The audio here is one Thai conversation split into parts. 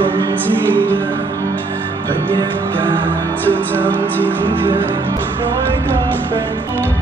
ที่เดิมบรรยากาศเท่าๆที่คุ้นเคยน้อยก็เป็นพบ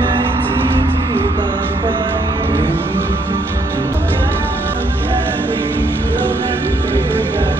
ในที่ที่ต่างไปแค่มีเรานั้นคือกัน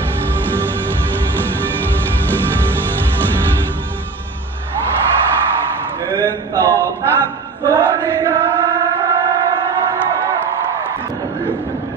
หนึ่งสองสามสวัสดีครับ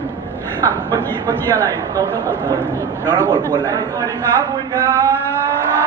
เมื่อกี้เมื่อกี้อะไรน้องทั้งหกคนน้องทั้งหกคนอะไรสวัสดีครับคุณครั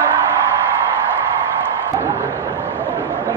บ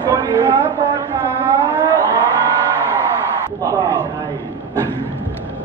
สวัสดีครับบอลครับผู้บ่าวไม่ใช่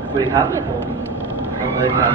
สวัสดีครับผมน้องเอิร์ธครับ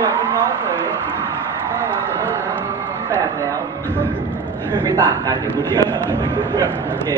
อย่ากเป็นน้องเฉยน่ารักแต่ว่าแปดแล้ว ไม่ต่างกันอย่างพูดเดียวโอเค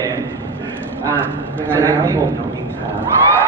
อะเป็นไงนะครับผมน้องยิงครับ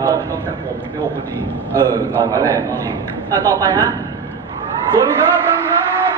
ลองจากผมเป็นหกคนนี้เออลองแล้วแหละจริงอะต่อไปฮะ สวัสดีครับบังครับ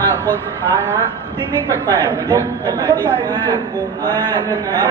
อะคนสุดท้ายฮะ นิ่งๆแปลกๆนะเนี่ยแปลกๆนิ่งมากงงมาก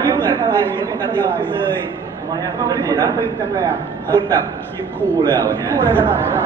ไม่เหมือนใครปกติของคุณเลยทำไมอะปกตินะตึงจังเลยอะคุณแบบคีบคูลเลยอะวันเนี้ยพูดอะไรขนาดนั้นอะ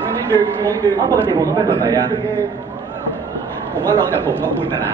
ไม่ได้ดึงไม่ได้ดึงอ้าวปกติผมต้องเป็นแบบไหนอะดึงเง ผมว่าลองจากผมก็คุณนะนะ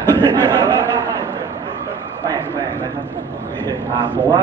แปลกแปลกนะครับอ่าผมว่า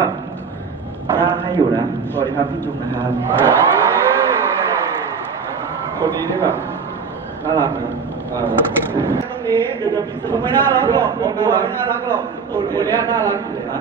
น่าให้อยู่นะ สวัสดีครับพี่จุ๊บนะครับ คนนี้ที่แบบน่ารักนะเออตรงนี้เดี๋ยวเดี๋ยวผมไม่น่ารักหรอกผมดูไม่น่ารักหรอกคนคนนี้น่ารักอยู่เลยนะ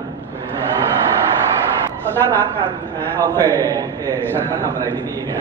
เขาน่ารักกันนะโอเคโอเคฉันมาทำอะไรที่นี่เนี่ย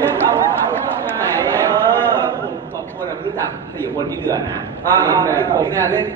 เล่นเอาเอาไหนเออผมสองคนไม่รู้จัก สี่คนที่เหลือนะผมเนี่ยเล่น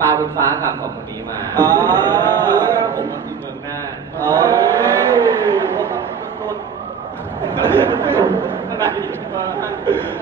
ปลาบนฟ้ากับสองคนนี้มารู้ว่าผมมันคือเมืองหน้า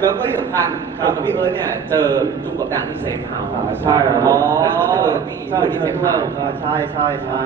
แล้วก็ที่สำคัญผมกับพี่เอิร์ธเนี่ยเจอจุ่มกับดังที่ safe house ใช่ครับอ๋อแล้วก็เจอนี่อยู่ที่ safe house ใช่ใช่ใช่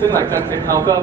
ซึ่งหลังจาก safe house ก็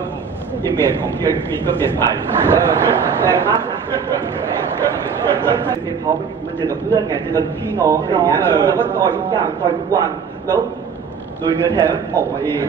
image ของพี่เอิร์ธนี่ก็เปลี่ยนไปแรงมากนะ เทปเขามันเจอกับเพื่อนไงเจอกับพี่น้องอะไรอย่างเงี้ยเออแล้วก็จอยทุกอย่างจอยทุกวัน แล้วโดยเนื้อแท้มันออกมาเอง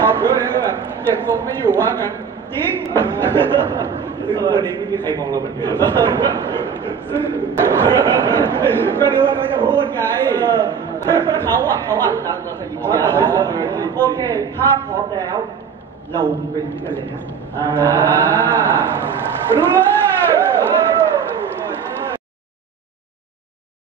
ความรู้นี่ก็แบบเก็บทรงไม่อยู่ว่างั้น จริงซึ่งวันนี้ไม่มีใครมองเราเหมือนเดิมก็นึกว่าเขาจะพูดไง เขาอะเขาอะดังเราขยิบโอเค ถ้าพร้อมแล้ว เราเป็นที่กันเลยนะอ่าอ่า